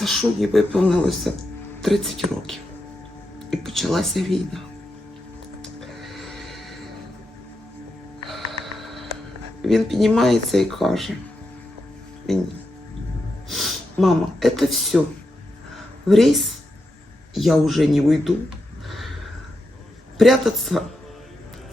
то Сашуні виповнилося 30 років. І почалася війна. Він піднімається і каже мені, мама, это все. В рейс я уже не уйду. Прятаться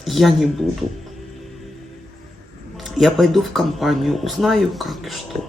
я не буду. Я пойду в компанию, узнаю, как и что.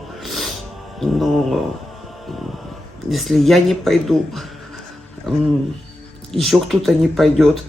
Но м, если я не пойду, м, еще кто-то не пойдет.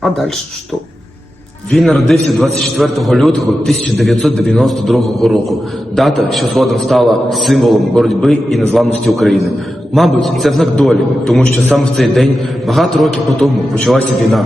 А дальше что? Він народився 24 лютого 1992 року. Дата, що згодом стала символом боротьби і незламності України. Мабуть, це в знак долі, тому що саме в цей день багато років по тому почалася війна.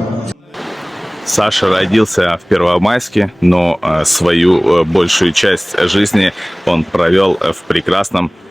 Саша родился в Первомайске, но э, свою э, большую часть жизни он провел э, в прекрасном э,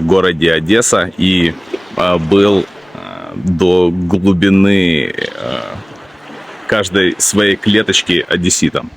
городе Одесса и э, был э, до глубины э, каждой своей клеточки одесситом.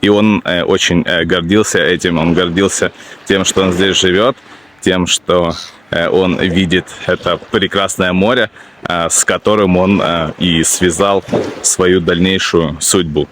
И он э, очень э, гордился этим, он гордился тем, что он здесь живет, тем, что э, он видит это прекрасное море, э, с которым он э, и связал свою дальнейшую судьбу.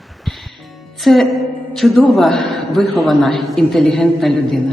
Це чудова, вихована, інтелігентна людина,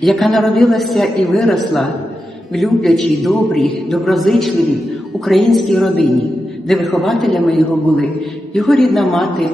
яка народилася і виросла в люблячій, добрій, доброзичливій українській родині, де вихователями його були його рідна мати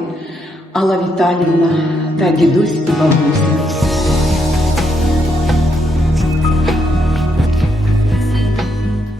Алла Віталівна та дідусь і бабуся.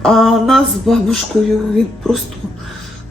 А нас з бабушкою він просто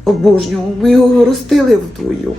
обожнював. Ми його ростили вдвоєм.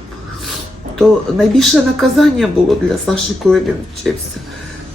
То найбільше наказання було для Саші, коли він вчився.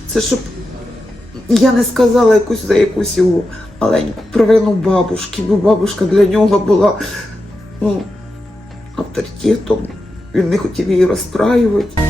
Це щоб я не сказала якусь за якусь його маленьку провину бабушки, бо бабушка для нього була ну, авторитетом. Він не хотів її розстраювати.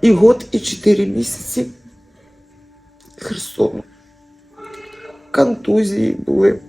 І год, і чотири місяці Херсону. Контузії були,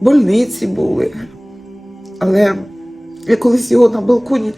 больниці були. Але я колись його на балконі,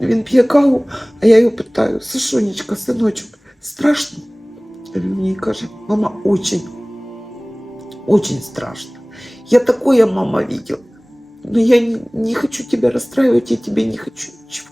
він п'є каву, а я його питаю, Сашонечка, синочок, страшно? Він мені каже, мама, очень, очень страшно. Я такое, мама, видел. Но я не, не хочу тебя расстраивать, я тебе не хочу ничего.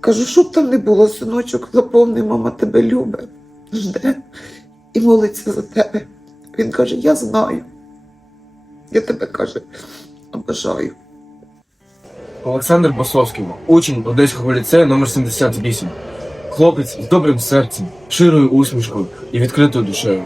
Кажу, щоб там не було, синочок, запомни, мама тебе любить, жде і молиться за тебе. Він каже, я знаю. Я тебе каже, обожаю. Олександр Басовський, учень Одеського ліцею номер 78. Хлопець з добрим серцем, широю усмішкою і відкритою душею.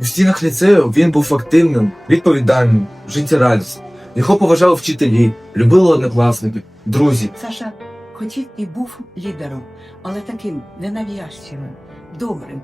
У стінах ліцею він був активним, відповідальним, життєрадісним. Його поважали вчителі, любили однокласники, друзі. Саша хотів і був лідером, але таким ненав'язчивим, добрим.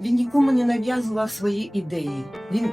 Він нікому не нав'язував свої ідеї. Він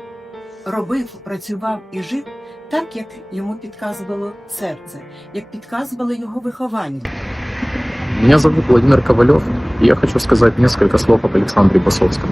робив, працював і жив так, як йому підказувало серце, як підказувало його виховання. Меня зовут Владимир Ковалев, и я хочу сказать несколько слов об Александре Басовском.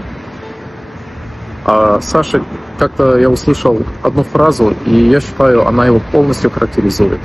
А Саша, как-то я услышал одну фразу, и я считаю, она его полностью характеризует.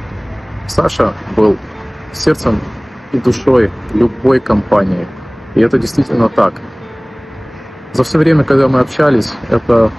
Саша был сердцем и душой любой компании. И это действительно так. За все время, когда мы общались, это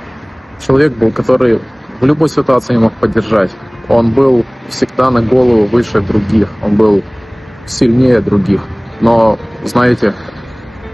человек был, который в любой ситуации мог поддержать. Он был всегда на голову выше других. Он был сильнее других. Но, знаете,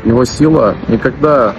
его сила никогда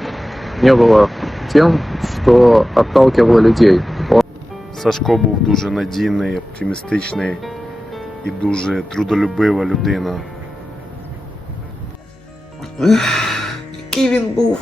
не была тем, что отталкивало людей. Сашко був дуже надійний, оптимістичний і дуже трудолюбива людина. Який він був.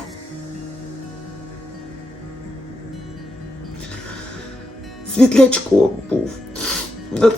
Світлячком був.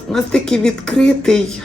Настільки відкритий,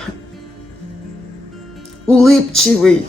улипчивий.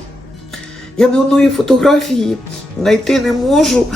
Я ні одної фотографії знайти не можу,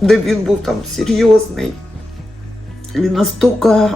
де він був там серйозний і настільки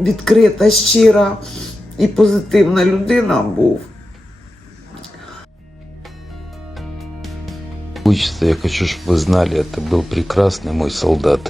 відкрита, щира і позитивна людина був. Отчество, я хочу, чтобы вы знали, это был прекрасный мой солдат,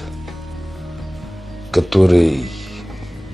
который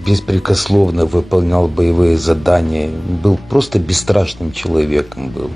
беспрекословно выполнял боевые задания, был просто бесстрашным человеком был.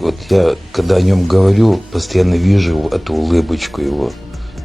Вот я, когда о нем говорю, постоянно вижу эту улыбочку его.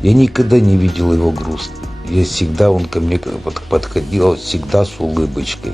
Я никогда не видел его грустным. Я всегда, он ко мне вот подходил, вот всегда с улыбочкой.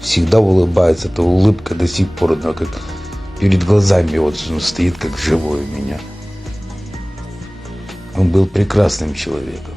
Всегда улыбается. Эта улыбка до сих пор, она как перед глазами вот он стоит, как живой у меня. Он был прекрасным человеком.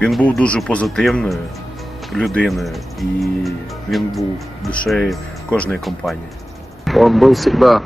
Він був дуже позитивною людиною і він був душею кожної компанії. Он был всегда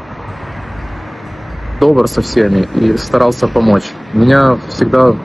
добр со всеми и старался помочь. Меня всегда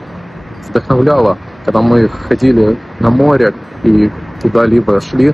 вдохновляло, когда мы ходили на море и куда-либо шли,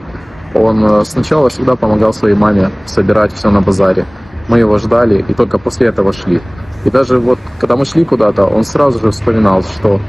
он э, сначала всегда помогал своей маме собирать все на базаре. Мы его ждали и только после этого шли. И даже вот, когда мы шли куда-то, он сразу же вспоминал, что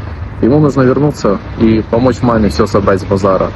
ему нужно вернуться и помочь маме все собрать с базара.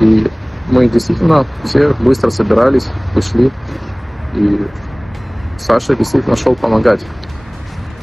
И мы действительно все быстро собирались и шли. И Саша действительно шел помогать.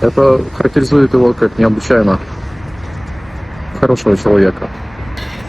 Это характеризует его как необычайно хорошего человека.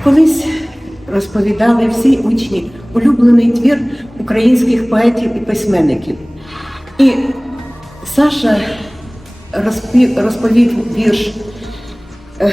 Колись розповідали всі учні улюблений твір українських поетів і письменників. І Саша розповів вірш е,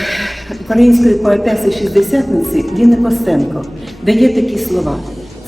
української поетеси шістдесятниці Ліни Костенко, де є такі слова: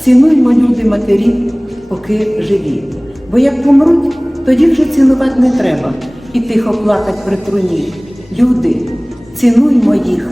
Цінуймо люди матері, поки живі. Бо як помруть, тоді вже цілувати не треба і тихо плакать при труні. Люди, цінуймо їх,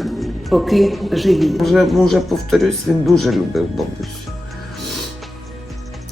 поки живі. Може, може, повторюсь, він дуже любив бабусю.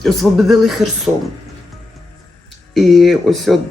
Освободили Херсон. І ось от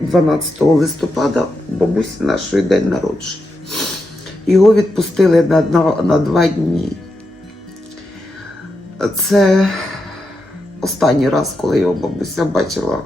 12 листопада бабусі нашої день народження. Його відпустили на, на, на два дні. Це останній раз, коли його бабуся бачила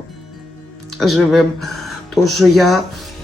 живим. Тому що я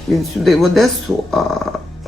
він сюди в Одесу, а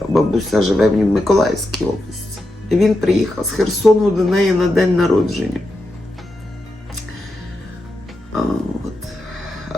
бабуся живе в Миколаївській області. І він приїхав з Херсону до неї на день народження. От.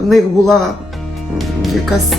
В них була якась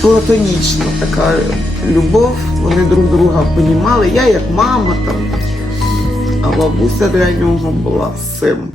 платонічна така любов, вони друг друга понімали. Я як мама там, а бабуся для нього була син.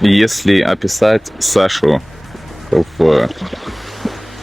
Если описать Сашу в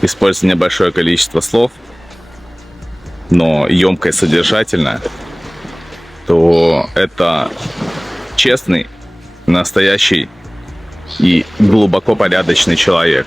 использовании большое количество слов, но емко и содержательно, то это честный, настоящий и глубоко порядочный человек.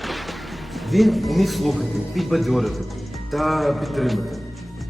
Він умів слухати, підбадьорити та підтримати.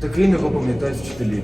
Таким його пам'ятають вчителі.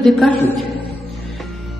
Люди кажуть,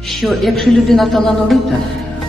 що якщо людина талановита,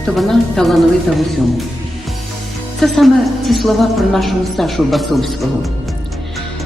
то вона талановита в усьому. Це саме ці слова про нашого Сашу Басовського.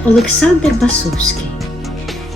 Олександр Басовський.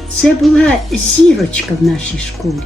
Це була зірочка в нашій школі,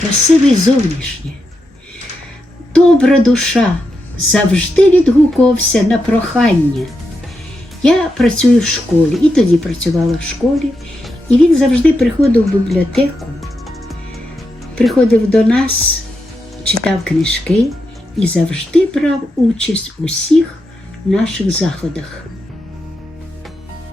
красивий зовнішнє. Добра душа завжди відгукувався на прохання. Я працюю в школі, і тоді працювала в школі, і він завжди приходив в бібліотеку, приходив до нас, читав книжки і завжди брав участь у всіх наших заходах.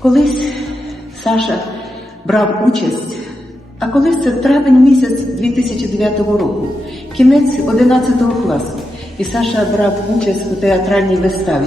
Колись Саша брав участь, а колись це травень місяць 2009 року, кінець 11 класу. І Саша брав участь у театральній виставі,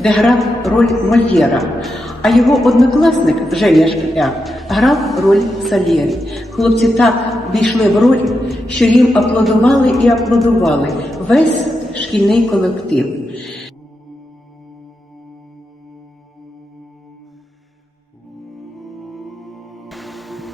де грав роль Мольєра. А його однокласник Женя Шкляк грав роль Сальєрі. Хлопці так війшли в роль, що їм аплодували і аплодували весь шкільний колектив.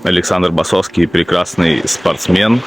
Александр Басовский прекрасный спортсмен,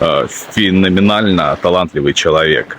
феноменально талантливый человек.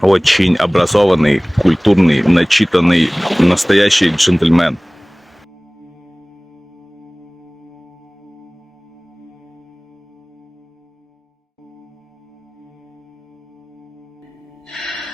Очень образованный, культурный, начитанный, настоящий джентльмен.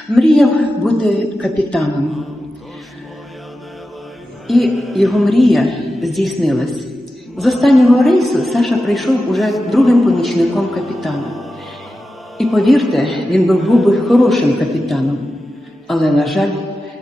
Мріяв бути капітаном, і його мрія здійснилась. З останнього рейсу Саша прийшов уже другим помічником капітана. І повірте, він був, був би хорошим капітаном. Але, на жаль,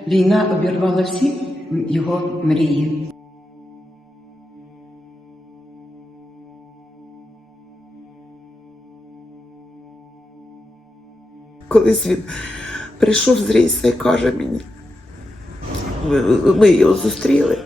війна обірвала всі його мрії. Колись він прийшов з рейсу і каже мені, ми, його зустріли,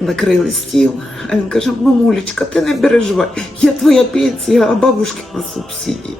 накрили стіл. А він каже: мамулечка, ти не переживай, я твоя пенсія, а бабушки на субсидії.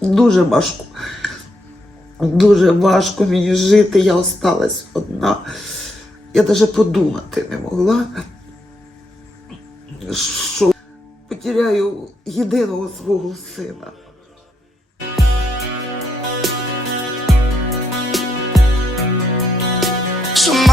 Дуже важко. Дуже важко мені жити, я осталась одна. Я навіть подумати не могла що потеряю єдиного свого сина.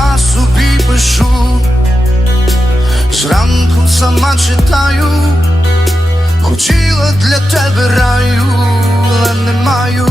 Сама собі пишу, зранку сама читаю, хотіла для тебе раю, але не маю.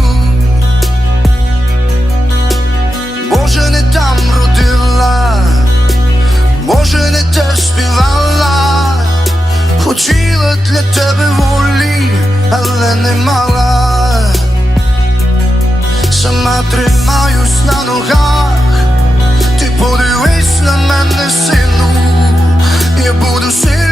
Боже, не там родила,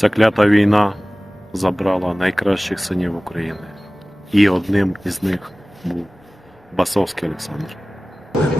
Ця клята війна забрала найкращих синів України. І одним із них був Басовський Олександр.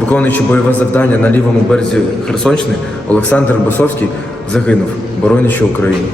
Виконуючи бойове завдання на лівому березі Херсонщини, Олександр Басовський загинув, боронячи Україну.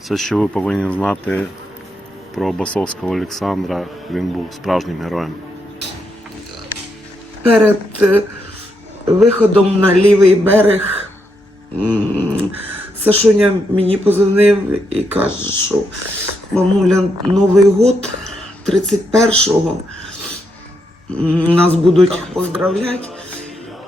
Все, що ви повинні знати про Басовського Олександра, він був справжнім героєм. Перед е, виходом на лівий берег Сашуня мені позвонив і каже, що мамуля, Новий год 31-го нас будуть поздравляти.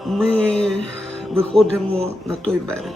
Ми виходимо на той берег.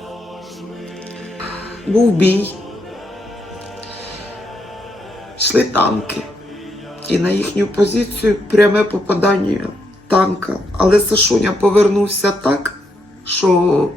Був бій. Йшли танки. І на їхню позицію пряме попадання танка. Але Сашуня повернувся так, що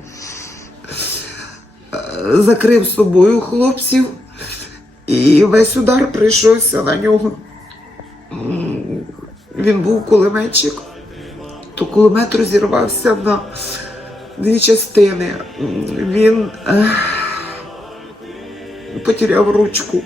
закрив собою хлопців, і весь удар прийшовся на нього. Він був кулеметчик, то кулемет розірвався на дві частини. Він е, потеряв ручку.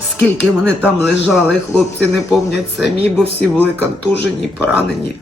Скільки вони там лежали, хлопці не пам'ятають самі, бо всі були контужені, поранені.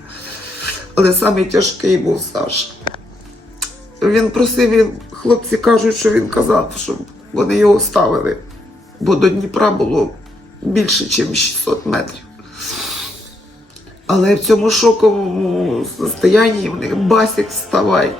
Але самий тяжкий був Саша. Він просив, хлопці кажуть, що він казав, що вони його ставили, бо до Дніпра було більше, ніж 600 метрів. Але в цьому шоковому состоянні в них басік вставай.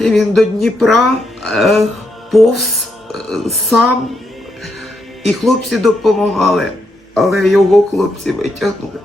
І він до Дніпра е, повз е, сам і хлопці допомагали, але його хлопці витягнули.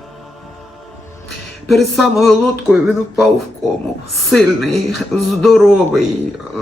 Перед самою лодкою він впав в кому. Сильний, здоровий. Е,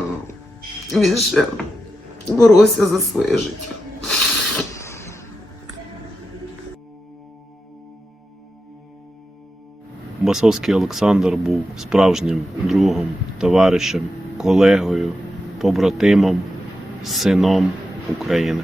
Він ще боровся за своє життя. Басовський Олександр був справжнім другом, товаришем, колегою, побратимом, сином України.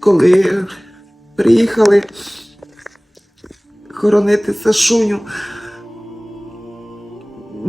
коли приїхали хоронити Сашуню,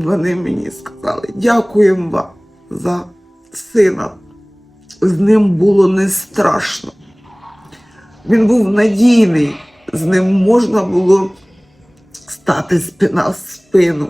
вони мені сказали, дякуємо вам за сина. З ним було не страшно. Він був надійний, з ним можна було стати спина в спину.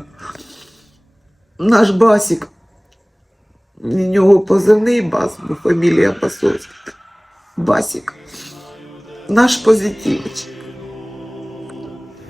Наш Басік, у нього позивний бас, бо фамілія Басовська. Басік. Наш позитивич.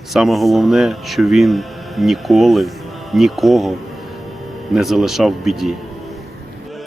Саме головне, що він ніколи нікого не залишав в біді.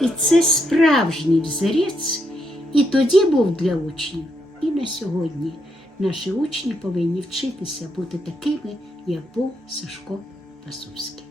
І це справжній взірець, і тоді був для учнів, і на сьогодні. Наші учні повинні вчитися бути такими, як був Сашко Басовський.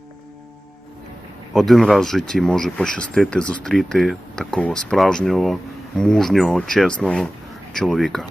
Один раз в житті може пощастити зустріти такого справжнього, мужнього, чесного чоловіка.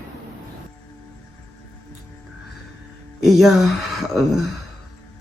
І я е,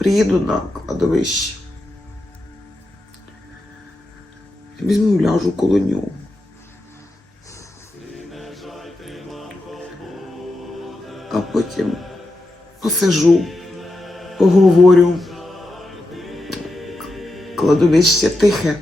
приїду на кладовище. Візьму ляжу коло нього. А потім посижу, поговорю. Кладовище тихе.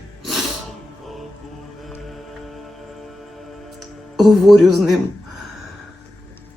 Говорю з ним.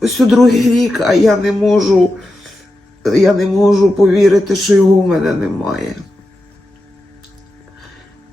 Ось у другий рік, а я не можу. Я не можу повірити, що його в мене немає.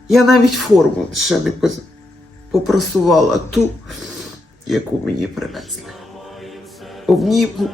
Я навіть форму ще не попросувала ту, яку мені привезли. Обніму,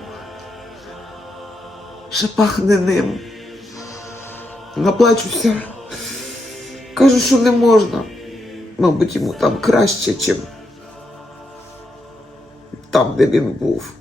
ще пахне ним. Наплачуся. Кажу, що не можна. Мабуть, йому там краще, чим там, де він був.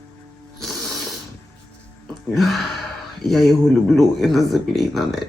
Я його люблю і на землі, і на небі.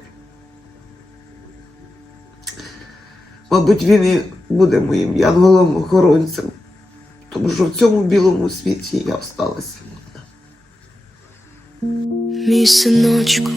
Мабуть, він і буде моїм янголом-охоронцем, тому що в цьому білому світі я осталася. Мій синочку,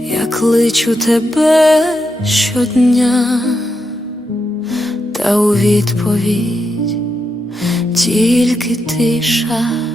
я кличу тебе щодня, та у відповідь тільки тиша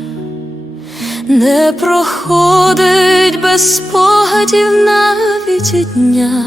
не проходить без спогадів навіть дня,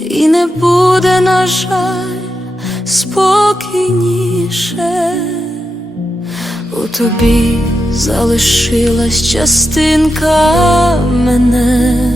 і не буде, на жаль, спокійніше. У тобі залишилась частинка мене,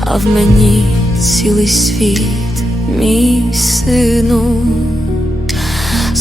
а в мені цілий світ, мій сину.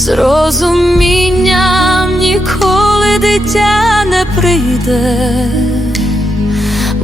З розумінням ніколи дитя не прийде,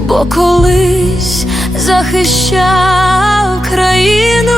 бо колись захищав країну.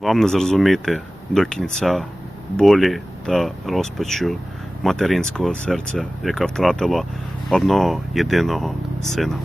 Вам не зрозуміти до кінця болі та розпачу материнського серця, яка втратила одного єдиного сина.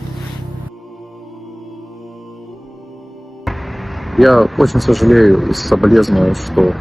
Я очень сожалею и соболезную, что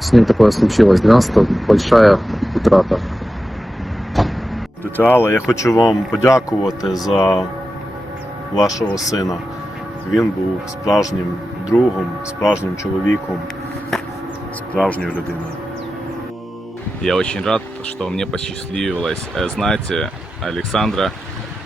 с ним такое случилось. Для нас это большая утрата. Тетя Алла, я хочу вам подякувати за вашого сина. Він був справжнім другом, справжнім чоловіком, справжньою людиною. Я очень рад, что мне посчастливилось э, знать э, Александра,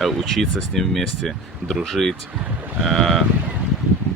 э, учиться с ним вместе, дружить, э,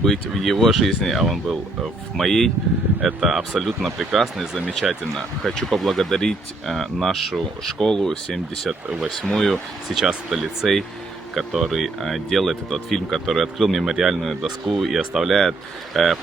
быть в его жизни, а он был э, в моей. Это абсолютно прекрасно и замечательно. Хочу поблагодарить э, нашу школу 78-ю, сейчас это лицей, который э, делает этот фильм, который открыл мемориальную доску и оставляет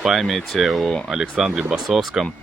память о Александре Басовском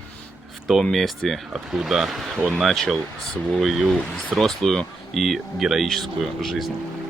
в том месте, откуда он начал свою взрослую и героическую жизнь.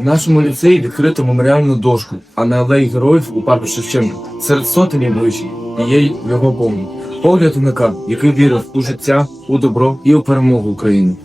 В нашому ліцеї відкрито меморіальну дошку, а на алеї героїв у парку Шевченка серед сотень обличчя є його повні. Погляд юнака, який вірив у життя, у добро і у перемогу України.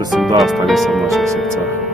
Ти завжди останешся в наших серцях.